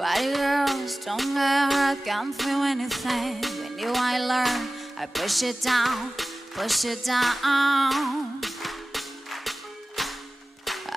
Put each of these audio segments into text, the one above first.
Body girls don't get hurt, can't feel anything. When you I learn, I push it down, push it down.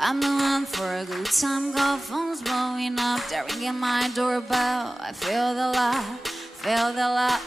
I'm the one for a good time, call phones blowing up, they're ringing my doorbell. I feel the love, feel the love.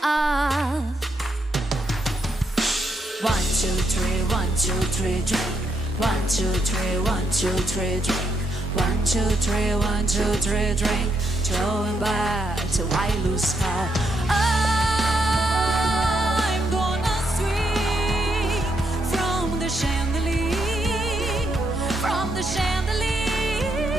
One, two, three, one, two, three, drink. One, two, three, one, two, three, drink. One, two, three, one, two, three, drink. Throwing back to white loose sky.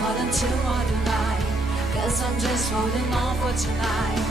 More than two more tonight. Cause I'm just holding on for tonight.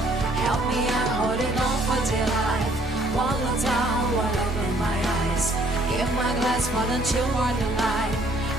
Help me, I'm holding on for dear life. Look down up in my eyes. Give my glass more than two more tonight.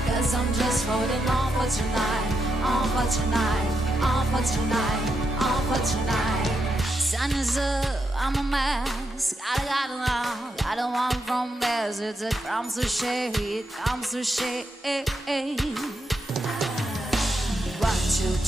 Cause I'm just holding on for tonight. On for tonight. On for tonight. On for tonight. Sun is up, I'm a mess. Gotta, gotta know, gotta want from this. It's a comes to shade, comes to.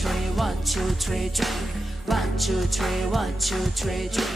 One, two, three, one, two, three, drink. One, two, three, one, two, three, drink.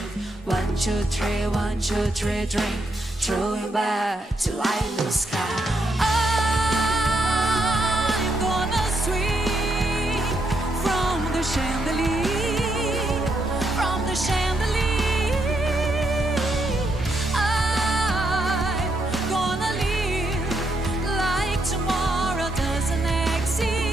One, two, three, one, two, three, drink. Throwing back to light blue sky. I'm gonna swing from the chandelier,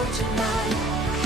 for tonight.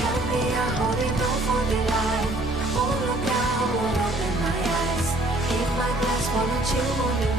Help me, I'm holding on for the life. Oh, look out, will open my eyes. Keep my glass holding you on your.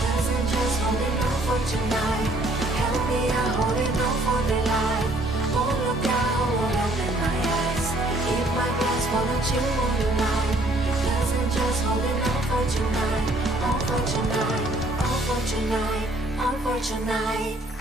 Cause I'm just holding on for tonight. Help me, I'm holding on for the life. Oh, look out, will open my eyes. Keep my glass holding you on your. Cause I'm just holding on for tonight, on for tonight, on for tonight, on for tonight.